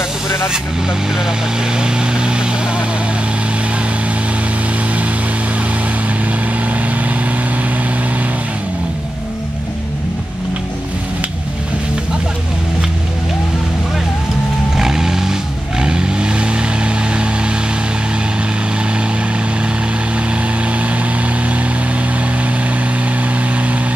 jako bude nabídnuto, tak a.